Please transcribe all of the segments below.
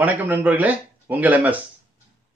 வணக்கம் நண்பர்களே உங்கள் எம்எஸ்.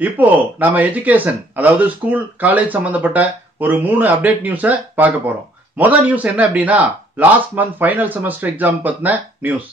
இப்போ நம்ம எஜுகேஷன் அதாவது ஸ்கூல் காலேஜ் சம்பந்தப்பட்ட ஒரு மூணு அப்டேட் நியூஸை பார்க்க போறோம். முதல் நியூஸ் என்ன அப்படின்னா last month final semester exam பத்தின நியூஸ்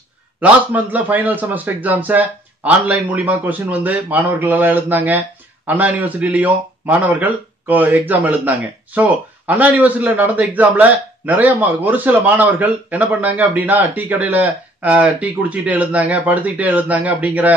லாஸ்ட் மந்த்ல ஃபைனல் செமஸ்டர் எக்ஸாம்ஸை ஆன்லைன் மூலியமா கொஸ்டின் வந்து மாணவர்கள் எல்லாம் எழுதினாங்க. அண்ணா யூனிவர்சிட்டிலையும் மாணவர்கள் எக்ஸாம் எழுதினாங்க. ஸோ அண்ணா யூனிவர்சிட்டியில நடந்த எக்ஸாம்ல நிறைய ஒரு சில மாணவர்கள் என்ன பண்ணாங்க அப்படின்னா டீ கடையில டீ குடிச்சிக்கிட்டே எழுந்தாங்க படுத்துக்கிட்டே எழுந்தாங்க அப்படிங்கிற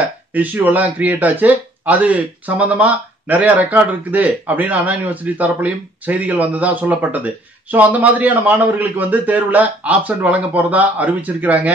இஷ்யூ எல்லாம் கிரியேட் ஆச்சு. அது சம்பந்தமா நிறைய ரெக்கார்ட் இருக்குது அப்படின்னு அண்ணா யூனிவர்சிட்டி தரப்புலையும் செய்திகள் வந்ததா சொல்லப்பட்டது. ஸோ அந்த மாதிரியான மாணவர்களுக்கு வந்து தேர்வுல ஆப்சன்ட் வழங்க போறதா அறிவிச்சிருக்கிறாங்க.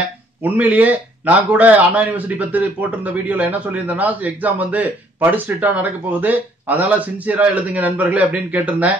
உண்மையிலேயே நான் கூட அண்ணா யூனிவர்சிட்டி பத்தி போட்டிருந்த வீடியோல என்ன சொல்லியிருந்தேன்னா எக்ஸாம் வந்து படிச்சுட்டா நடக்க போகுது. அதனால சின்சியரா எழுதுங்க நண்பர்களே அப்படின்னு கேட்டிருந்தேன்.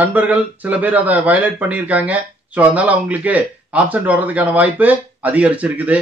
நண்பர்கள் சில பேர் அதை வயலேட் பண்ணியிருக்காங்க. ஸோ அதனால அவங்களுக்கு ஆப்சன்ட் வர்றதுக்கான வாய்ப்பு அதிகரிச்சிருக்குது.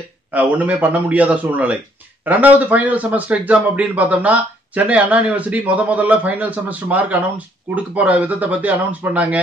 ஒண்ணுமே பண்ண முடியாத சூழ்நிலை. ரெண்டாவது ஃபைனல் செமஸ்டர் எக்ஸாம் அப்படின்னு பார்த்தோம்னா சென்னை அண்ணா யூனிவர்சிட்டி முத முதல்ல ஃபைனல் செமஸ்டர் மார்க் அனௌன்ஸ் கொடுக்க போற விதத்தை பத்தி அனௌன்ஸ் பண்ணாங்க.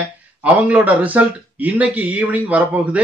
அவங்களோட ரிசல்ட் இன்னைக்கு ஈவினிங் வரப்போகுது.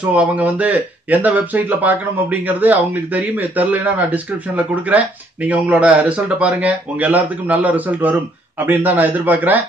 ஸோ அவங்க வந்து எந்த வெப்சைட்ல பார்க்கணும் அப்படிங்கிறது அவங்களுக்கு தெரியும். தெரியலன்னா நான் டிஸ்கிரிப்ஷன்ல கொடுக்குறேன். நீங்க உங்களோட ரிசல்ட்டை பாருங்க. உங்க எல்லாத்துக்கும் நல்ல ரிசல்ட் வரும் அப்படின்னு தான் நான் எதிர்பார்க்கிறேன்.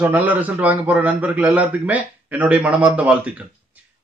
ஸோ நல்ல ரிசல்ட் வாங்க போற நண்பர்கள் எல்லாத்துக்குமே என்னுடைய மனமார்ந்த வாழ்த்துக்கள்.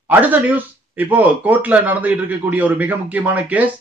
அடுத்த நியூஸ் இப்போ கோர்ட்ல நடந்துகிட்டு இருக்கக்கூடிய ஒரு மிக முக்கியமான கேஸ்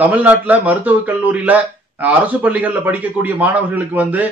தமிழ்நாட்டில் மருத்துவக் கல்லூரியில அரசு பள்ளிகளில் படிக்கக்கூடிய மாணவர்களுக்கு வந்து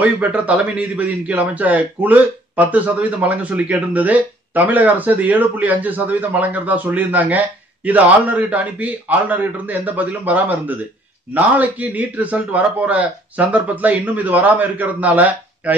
ஓய்வு பெற்ற தலைமை நீதிபதியின் கீழ் அமைச்ச குழு பத்து சதவீதம் வழங்க சொல்லி கேட்டிருந்தது. தமிழக அரசு இது ஏழு புள்ளி அஞ்சு சதவீதம் வழங்குறதா சொல்லியிருந்தாங்க. இது ஆளுநர்கிட்ட அனுப்பி ஆளுநர்கிட்ட இருந்து எந்த பதிலும் வராம இருந்தது. நாளைக்கு நீட் ரிசல்ட் வரப்போற சந்தர்ப்பத்துல இன்னும் இது வராம இருக்கிறதுனால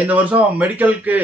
இந்த வருஷம் மெடிக்கலுக்கு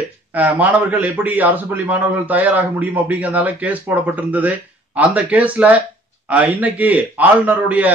மாணவர்கள் எப்படி அரசு பள்ளி மாணவர்கள் தயாராக முடியும் அப்படிங்கறதுனால கேஸ் போடப்பட்டிருந்தது. அந்த கேஸ்ல இன்னைக்கு ஆளுநருடைய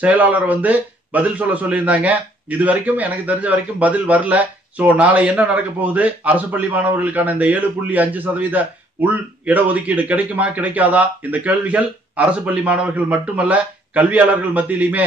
செயலாளர் வந்து பதில் சொல்ல சொல்லியிருந்தாங்க. இது வரைக்கும் எனக்கு தெரிஞ்ச வரைக்கும் பதில் வரல. சோ நாளை என்ன நடக்க போகுது? அரசு பள்ளி மாணவர்களுக்கான இந்த ஏழு புள்ளி அஞ்சு சதவீத உள் இடஒதுக்கீடு கிடைக்குமா கிடைக்காதா? இந்த கேள்விகள் அரசு பள்ளி மாணவர்கள் மட்டுமல்ல கல்வியாளர்கள் மத்தியிலுமே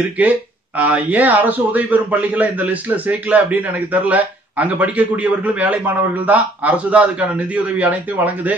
இருக்கு. ஏன் அரசு உதவி பெறும் பள்ளிகளை இந்த லிஸ்ட்ல சேர்க்கல அப்படின்னு எனக்கு தெரியல. அங்க படிக்கக்கூடியவர்களும் ஏழை மாணவர்கள் தான். அரசு தான் அதுக்கான நிதியுதவி அனைத்தையும் வழங்குது.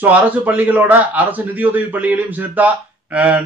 சோ அரசு பள்ளிகளோட அரசு நிதியுதவி பள்ளிகளையும் சேர்த்தா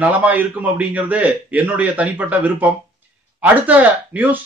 நலமா இருக்கும் அப்படிங்கிறது என்னுடைய தனிப்பட்ட விருப்பம். அடுத்த நியூஸ்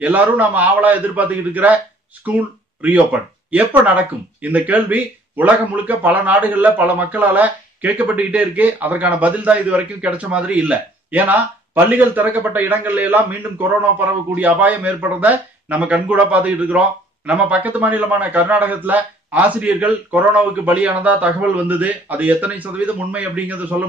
எல்லாரும் நாம ஆவலா எதிர்பார்த்துக்கிட்டு இருக்கிற ஸ்கூல் ரீஓபன். எப்ப நடக்கும்? இந்த கேள்வி உலகம் முழுக்க பல நாடுகள்ல பல மக்களால கேட்கப்பட்டுக்கிட்டே இருக்கு. அதற்கான பதில் தான் இது வரைக்கும் கிடைச்ச மாதிரி இல்ல. ஏன்னா பள்ளிகள் திறக்கப்பட்ட இடங்கள்ல எல்லாம் மீண்டும் கொரோனா பரவக்கூடிய அபாயம் ஏற்படுறத நம்ம கண்கூட பார்த்துக்கிட்டு இருக்கிறோம். நம்ம பக்கத்து மாநிலமான கர்நாடகத்துல ஆசிரியர்கள் கொரோனாவுக்கு பலியானதா தகவல் வந்தது. அது எத்தனை சதவீதம் உண்மை அப்படிங்கறத சொல்ல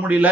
முடியல.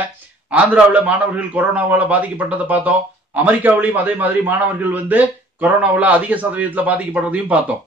ஆந்திராவுல மாணவர்கள் கொரோனாவால பாதிக்கப்பட்டதை பார்த்தோம். அமெரிக்காவிலையும் அதே மாதிரி மாணவர்கள் வந்து கொரோனாவுல அதிக சதவீதத்துல பாதிக்கப்படுறதையும் பார்த்தோம்.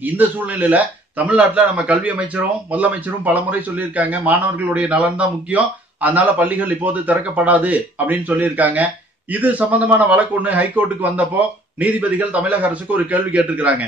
இந்த சூழ்நிலையில தமிழ்நாட்டுல நம்ம கல்வி அமைச்சரும் முதலமைச்சரும் பலமுறை சொல்லியிருக்காங்க. மாணவர்களுடைய நலன் தான் முக்கியம். அதனால பள்ளிகள் இப்போது திறக்கப்படாது அப்படின்னு சொல்லியிருக்காங்க. இது சம்பந்தமான வழக்கு ஒண்ணு ஹைகோர்ட்டுக்கு வந்தப்போ நீதிபதிகள் தமிழக அரசுக்கு ஒரு கேள்வி கேட்டிருக்கிறாங்க.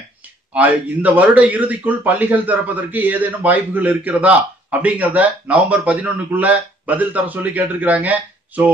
இந்த வருட இறுதிக்குள் பள்ளிகள் திறப்பதற்கு ஏதேனும் வாய்ப்புகள் இருக்கிறதா? அப்படிங்கறத நவம்பர் பதினொன்னுக்குள்ள பதில் தர சொல்லி கேட்டிருக்கிறாங்க. சோ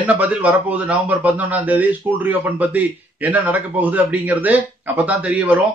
என்ன பதில் வரப்போகுது நவம்பர் பதினொன்னாம் தேதி? ஸ்கூல் ரீஓபன் பத்தி என்ன நடக்க போகுது அப்படிங்கிறது அப்பதான் தெரிய வரும்.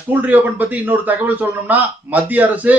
ஸ்கூல் ரீஓபன் பத்தி இன்னொரு தகவல் சொல்லணும்னா மத்திய அரசு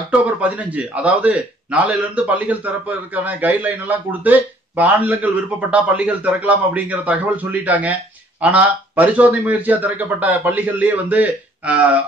அக்டோபர் பதினஞ்சு அதாவது நாளையில இருந்து பள்ளிகள் திறப்பதற்கான கைட்லைன் எல்லாம் கொடுத்து மாநிலங்கள் விருப்பப்பட்டா பள்ளிகள் திறக்கலாம் அப்படிங்கிற தகவல் சொல்லிட்டாங்க. ஆனா பரிசோதனை முயற்சியா திறக்கப்பட்ட பள்ளிகள்லயே வந்து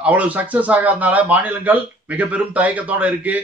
அவ்வளவு சக்சஸ் ஆகாதனால மாநிலங்கள் மிக பெரும் தயக்கத்தோட இருக்கு.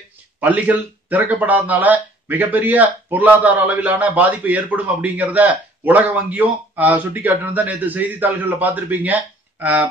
பள்ளிகள் திறக்கப்படாதனால மிகப்பெரிய பொருளாதார அளவிலான பாதிப்பு ஏற்படும் அப்படிங்கிறத உலக வங்கியும் சுட்டி சுட்டிக்காட்டினதை நேற்று செய்தித்தாள்கள்ல பார்த்திருப்பீங்க.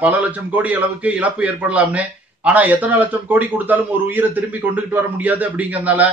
பல லட்சம் கோடி அளவுக்கு இழப்பு ஏற்படலாம்னு. ஆனா எத்தனை லட்சம் கோடி கொடுத்தாலும் ஒரு உயிரை திரும்பி கொண்டுகிட்டு வர முடியாது அப்படிங்கறதுனால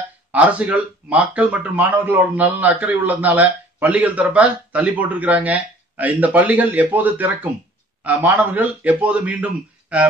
அரசுகள் மக்கள் மற்றும் மாணவர்களோட நலன் அக்கறை உள்ளதுனால பள்ளிகள் திறப்ப தள்ளி போட்டிருக்கிறாங்க. இந்த பள்ளிகள் எப்போது திறக்கும்? மாணவர்கள் எப்போது மீண்டும்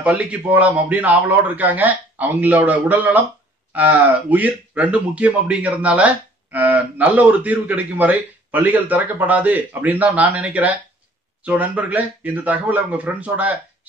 பள்ளிக்கு போகலாம் அப்படின்னு ஆவலோடு இருக்காங்க. அவங்களோட உடல்நலம் உயிர் ரெண்டும் முக்கியம் அப்படிங்கறதுனால நல்ல ஒரு தீர்வு கிடைக்கும் வரை பள்ளிகள் திறக்கப்படாது அப்படின்னு தான் நான் நினைக்கிறேன். ஸோ நண்பர்களே இந்த தகவலை உங்க ஃப்ரெண்ட்ஸோட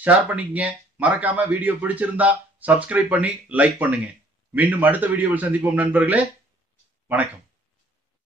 ஷேர் பண்ணிக்கங்க. மறக்காம வீடியோ பிடிச்சிருந்தா சப்ஸ்கிரைப் பண்ணி லைக் பண்ணுங்க. மீண்டும் அடுத்த வீடியோவில் சந்திப்போம் நண்பர்களே. வணக்கம்.